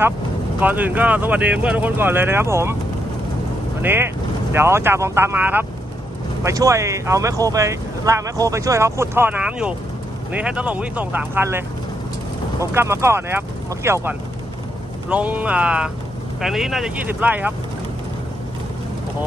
ครับ ก่อนอื่นก็สวัสดีเพื่อนทุกคนก่อนเลยนะครับผม วันนี้เดี๋ยวจ่าผมตามมาครับ ไปช่วยเอาแมคโครไปลากแมคโครไปช่วยเขาขุดท่อน้ำอยู่ นี่ให้ตะลงวิ่งส่งสามคันเลย ผมกลับมาก่อนนะครับ มาเกี่ยวก่อน ลงอ่าแปลงนี้น่าจะยี่สิบไร่ครับ โอ้โห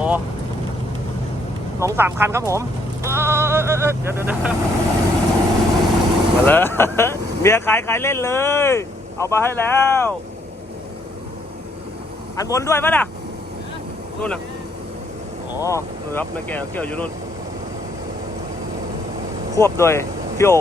ลงสามคันครับผมเดี๋ยวเดี๋ยวมาเลยเมียใครใครเล่นเลย เอามาให้แล้ว อันบนด้วยปะน่ะนู่นน่ะอ๋อดูครับแม่แกเกี่ยวอยู่นู่น ควบโดยพี่โอ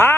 ฮะ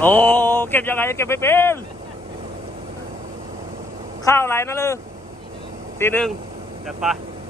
โอ้เก็บยังไงเก็บไม่เป็นข้าวอะไรนะลือทีหนึ่งจัดไป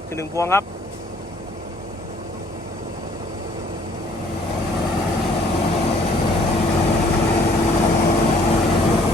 ทีหนึ่งพวงครับ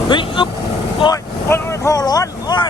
เฮ้ยอึ๊บโอ้ยโอ้ยโอ้ยท่อร้อน โอ้ย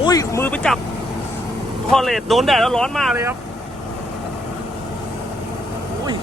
อุ้ยมือไปจับท่อเลดโดนแดดแล้วร้อนมากเลยครับอุ้ย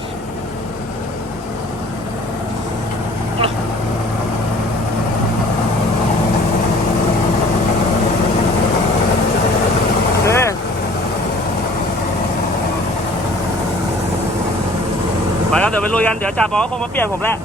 ไปครับเดี๋ยวไปลุยกัน เดี๋ยวจ่าบอกว่าคงมาเปลี่ยนผมแหละ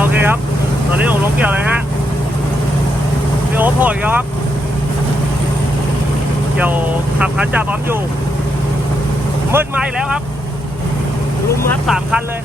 โอเคครับ ตอนนี้ผมลงเกี่ยวเลยฮะ โอ๊ตโผล่อีกแล้วครับ เกี่ยวขับคันจ่าบอมอยู่มืดมาอีกแล้วครับ ลุมครับสามคันเลย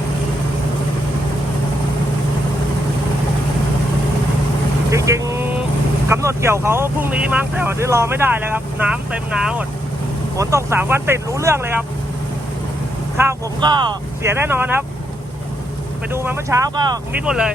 จริงๆกำหนดเกี่ยวเขาพรุ่งนี้มั้งแต่วันนี้รอไม่ได้เลยครับ น้ำเต็มน้ำหมดฝนตกสามวันติดรู้เรื่องเลยครับ ข้าวผมก็เสียแน่นอนครับ ไปดูมาเมื่อเช้าก็มิดหมดเลย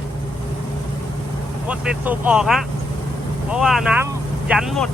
หมดติดสูบออกฮะ เพราะว่าน้ำยันหมด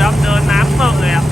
ครับเดินน้ำเปิดเลยครับ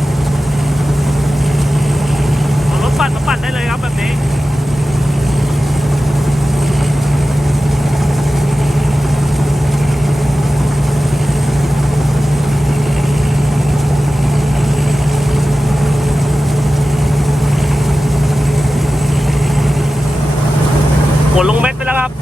เอารถปั่นมาปั่นได้เลยครับแบบนี้ กดลงเม็ดไปแล้วครับ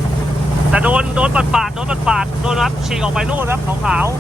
แต่โดนโดนปัดปาดโดนปัดปาดโดนครับฉีกออกไปนู่นครับขาวๆ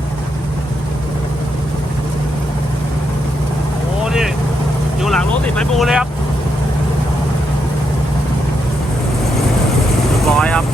โอ้นี่อยู่หลังรถติดไม้บูเลยครับเรียบร้อยครับ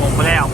ลงไปแล้ว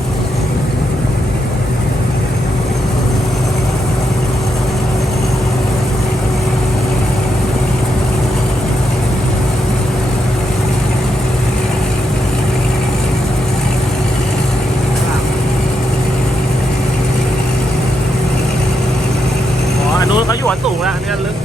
อ๋ออันนู้นเขาอยู่อันสูงแล้วอันนี้อันลึก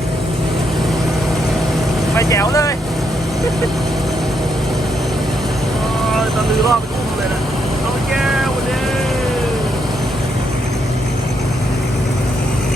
ไปแจ๋วเลยโอ้ยตะลือรอบไปอุ้มเลยนะเอาแก้วเลย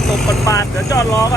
ตบปันปาดๆเดี๋ยวจอดรอกัน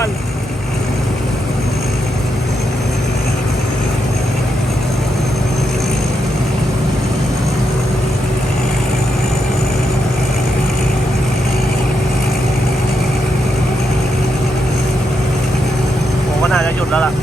ผมก็น่าจะหยุดแล้วล่ะ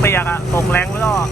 เปียกอะตกแรงไม่รอด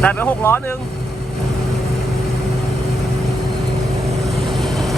ได้ไปหกล้อหนึ่ง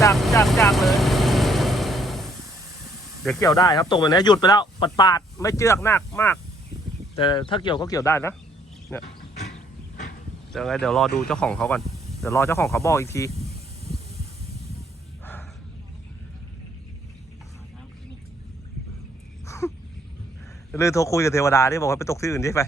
จักจักจักเลย ดี๋ยวเกี่ยวได้ครับตกแบบนี้หยุดไปแล้วปัดปาดๆไม่เจือกหนักมาก แต่ถ้าเกี่ยวก็เกี่ยวได้นะเนี่ยเดี๋ยวไงเดี๋ยวรอดูเจ้าของเขาก่อนเดี๋ยวรอเจ้าของเขาบอกอีกทีลือโทรคุยกับเทวดาที่บอกว่าไปตกที่อื่นใช่ไหม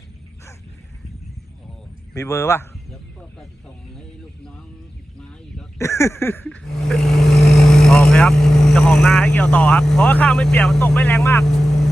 โอ้โหมีเบอร์ป่ะเดี๋ยวก็ไปส่งให้ลูกน้องมาอีกแล้วโอเคครับเจ้า ของนาให้เกี่ยวต่อครับ เพราะว่าข้าวไม่เปียกมันตกไม่แรงมาก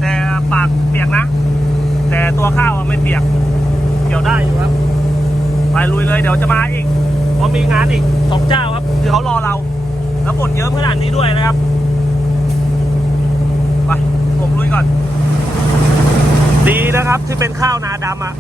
แต่ปากเปียกนะ แต่ตัวข้าวไม่เปียก เกี่ยวได้อยู่ครับ ไปลุยเลยเดี๋ยวจะมาอีก เพราะมีงานอีกสองเจ้าครับคือเขารอเรา แล้วฝนเยอะขนาดนี้ด้วยนะครับ ไปผมลุยก่อน ดีนะครับครับที่เป็นข้าวนาดำอะ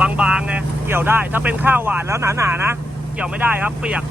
บางๆไงเกี่ยวได้ ถ้าเป็นข้าวหวานแล้วหนาๆนะ เกี่ยวไม่ได้ครับเปียก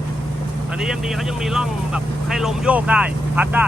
อันนี้ยังดีเขายังมีร่องแบบให้ลมโยกได้ พัดได้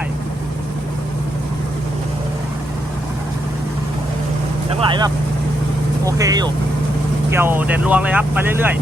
ยังไหลแบบโอเคอยู่ เกี่ยวเด่นรวงเลยครับ ไปเรื่อย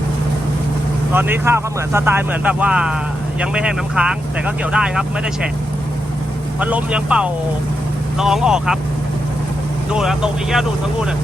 ๆ ตอนนี้ข้าวก็เหมือนสไตล์เหมือนแบบว่ายังไม่แห้งน้ำค้าง แต่ก็เกี่ยวได้ครับ ไม่ได้แฉะพัดลมยังเป่าละอองออกครับ ดูนะตรงอีกแก้วดูดทั้งกูเนี่ย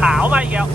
ขาวมาอีกแล้ว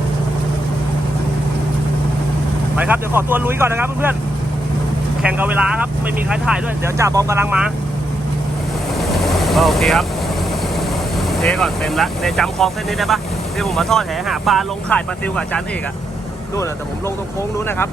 ไปครับเดี๋ยวขอตัวลุยก่อนนะครับเพื่อนๆแข่งกับเวลาครับ ไม่มีใครถ่ายด้วย เดี๋ยวจ่าบอมกำลังมาโอเคครับเทก่อนเต็มละในจำคลองเส้นนี้ได้ปะที่ผมมาทอดแหหาปลาลงข่ายปลาซิวกับจานเอกอะนู่นะแต่ผมลงตรงโค้งนู้นนะครับ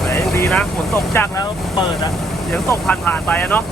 แต่ยังดีนะฝนตกจักแล้วเปิดอะเสียงตกผ่านผ่านๆไปอะเนาะ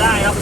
ได้ครับ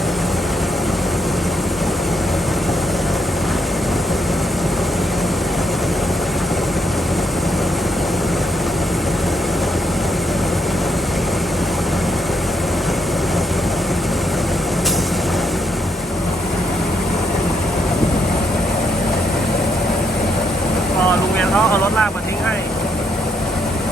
พอลุงเวียนเขาเอารถลากมาทิ้งให้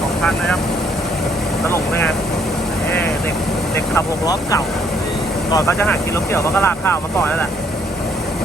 สองคันนะครับตลกเลยไง เด็กขับหกล้อเก่า ก่อนเขาจะหากินรถเกี่ยวเขาก็ลากข้าวมาก่อนนั่นแหละ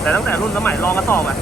แต่ตั้งแต่รุ่นสมัยรองกระสอบอะ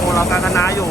โอ้เราการคณาอยู่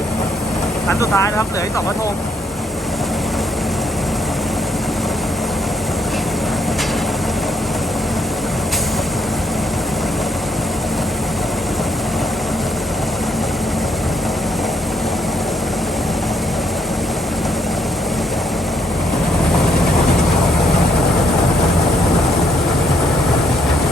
ซ้ายนะครับ เหลืออีกสองกระทง อะ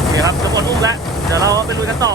โอเคครับจะหมดอุ้มแล้ว เดี๋ยวเราไปลุยกันต่อ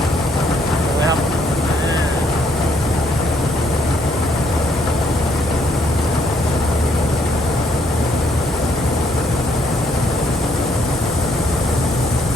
โอเคครับเออ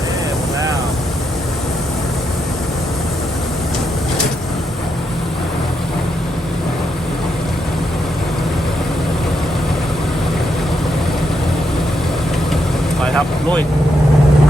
เอ๊ะหมดแล้ว ไปครับลุย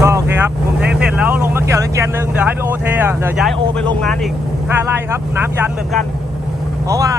ก็โอเคครับ ผมเทเสร็จแล้วลงมาเกียวตะเกียนหนึ่งเดี๋ยวให้พี่โอเทอะเดี๋ยวย้ายโอไปโรงงานอีกห้าไร่ครับ น้ำยันเหมือนกัน เพราะว่า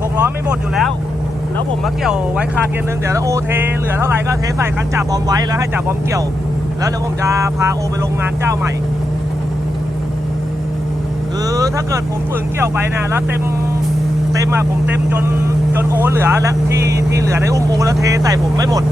หกล้อไม่หมดอยู่แล้ว แล้วผมมาเกี่ยวไว้คาเกียนหนึ่งเดี๋ยวโอเทเหลือเท่าไหร่ก็เทใส่คันจับบอมไว้แล้วให้จับบอมเกี่ยว แล้วเดี๋ยวผมจะพาโอไปโรงงานเจ้าใหม่คือถ้าเกิดผมฝืนเกี่ยวไปนะแล้วเต็มเต็มอะผมเต็มจนจนโอเหลือแล้วที่ที่เหลือในอุ้มโอแล้วเทใส่ผมไม่หมด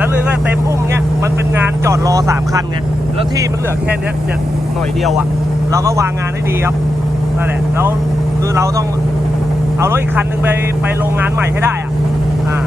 แล้วเลยก็เต็มพุ่มเงี้ยมันเป็นงานจอดรอสามคันไงแล้วที่มันเหลือแค่เนี้ยเนี่ยหน่อยเดียวอะเราก็วางงานให้ดีครับนั่นแหละแล้วคือเราต้องเอารถอีกคันหนึ่งไปไปโรงงานใหม่ให้ได้อะอ่า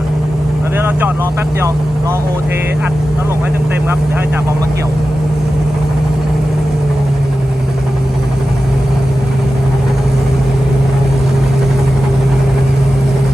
ตอนนี้เราจอดรอแป๊บเดียวรอโอเทอัดตลงไว้เต็มๆครับเดี๋ยวให้จ่าบอมมาเกี่ยว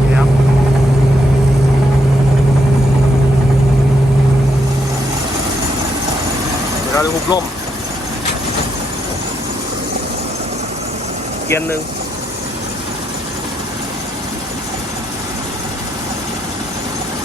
นี่ครับเดี๋ยวเราจะหุบ ล่ม เกียนหนึ่ง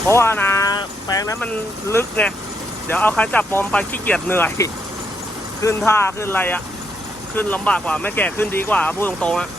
เพราะว่านะแปลงนั้นมันลึกไง เดี๋ยวเอาใครจับบอมไปขี้เกียจเหนื่อย ขึ้นท่าขึ้นอะไรอะขึ้นลำบากกว่า ไม่แก่ขึ้นดีกว่า พูดตรงๆอะ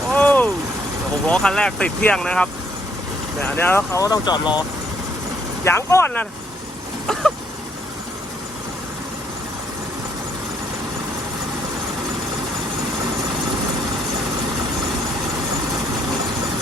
โอ้ผมล้อคันแรกติดเที่ยงนะครับเนี่ยอันนี้เขาก็ต้องจอดรอ ย่างอ้อนนะ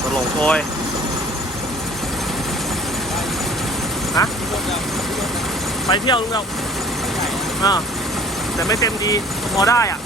ตลงโกยฮะไปเที่ยวลุงเราอ่าแต่ไม่เต็มดี พอได้อะ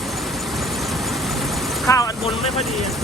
ข้าวอันบนไม่ค่อยดีอะ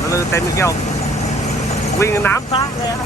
มัน เลยเต็มอีกเกี่ยว วิ่งน้ำซ่าเลยอะ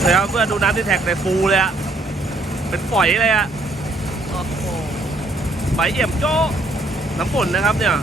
เดี๋ยวเพื่อนดูน้ำที่แท็กในฟูเลยอะเป็นฝอยเลยอะโอ้โหใบเอี่ยมโจ้น้ำฝนนะครับเนี่ย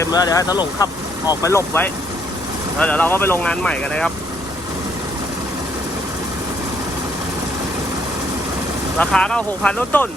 ต็มแล้วเดี๋ยวให้ตะลงขับออกไปหลบไว้แล้วเดี๋ยวเราก็ไปลงงานใหม่กันนะครับ ราคาก็หกพันต้น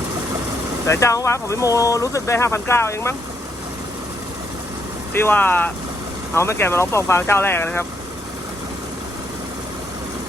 ๆแต่เจ้าของร้านของพี่โมรู้สึกได้ห้าพันเก้าเองมั้งที่ว่าเอาไม่แก่มาร้องปองฟางเจ้าแรกนะครับ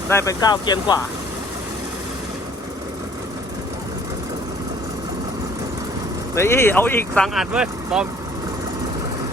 ได้ไปเก้าเกียนกว่าเฮ้ยเอาอีกสั่งอัดเว้ยบอม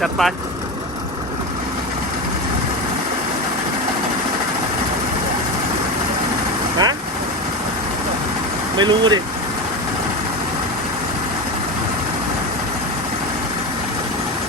จัดไปฮะไม่รู้ดิ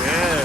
เออ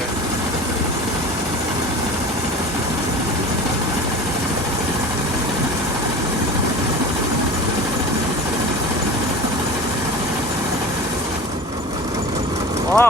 โอ้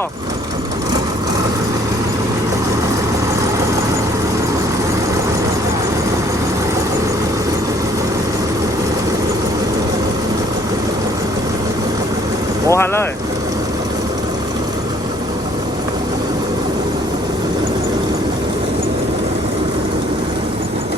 โอ้ฮันเลย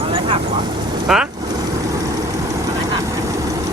อะไรหักวะ ฮะ อะไรหัก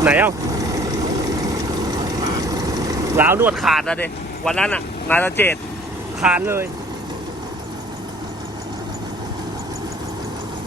ไหนเอ้า ล้าวนวดขาดอะเด็วันนั้นอะนายตะเจดขาดเลย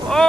โอ้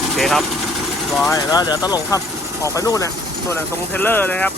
โอเคครับร้อยแล้วเดี๋ยวตลงครับ ออกไปนู่นนะนู่นนะตรงเทเลอร์นะครับ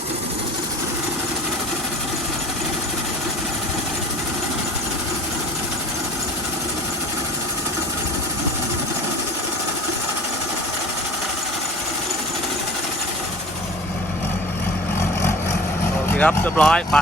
ครับเรียบร้อยไป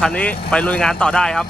คันนี้ไปลุยงานต่อได้ครับ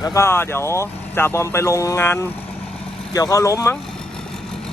แล้วก็เดี๋ยวจ่าบอมไปลงงาน เกี่ยวเขาล้มมั้ง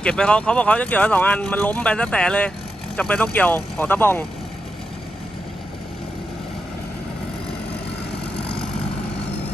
เก็บไปเขาเขาบอกเขาจะเกี่ยวไว้สองอันมันล้มไปตั้งแต่เลยจะเป็นต้องเกี่ยวของตะบอง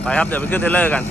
ไปครับ เดี๋ยวไปขึ้นเทรลเลอร์กัน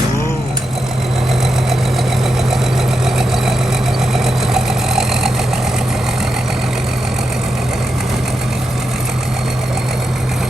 อืม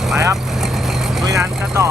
ไปครับลุยงานกันต่อ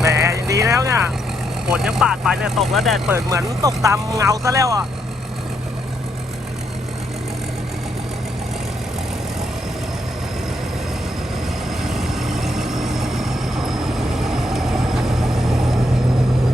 แหมอย่างนี้แล้วเนี่ยฝนยังปาดไปเนี่ยตกแล้วแดด เปิดเหมือนตกตามเงาซะแล้วอะ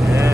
เย้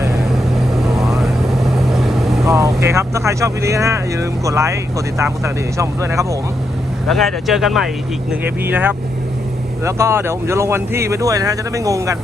ก็โอเคครับ ถ้าใครชอบคลิปนี้นะฮะ อย่าลืมกดไลค์ กดติดตามกดสั่นกระดิ่งในช่องด้วยนะครับผม แล้วไงเดี๋ยวเจอกันใหม่อีกหนึ่ง EP นะครับ แล้วก็เดี๋ยวผมจะลงวันที่ไปด้วยนะฮะ จะได้ไม่งงกัน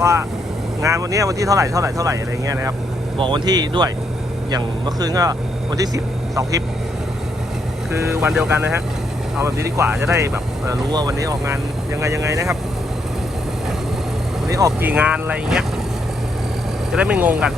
ว่า งานวันนี้วันที่เท่าไหร่เท่าไหร่เท่าไหร่อะไรเงี้ยนะครับ บอกวันที่ด้วย อย่างเมื่อคืนก็วันที่สิบสองคลิป คือวันเดียวกันนะฮะ เอาแบบนี้ดีกว่าจะได้แบบรู้ว่าวันนี้ออกงานยังไงยังไงนะครับ วันนี้ออกกี่งานอะไรเงี้ย จะได้ไม่งงกัน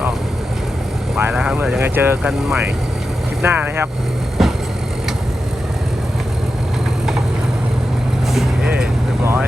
ก็ไปแล้วครับเดี๋ยวยังไงเจอกันใหม่คลิปหน้านะครับโอเคเรียบร้อย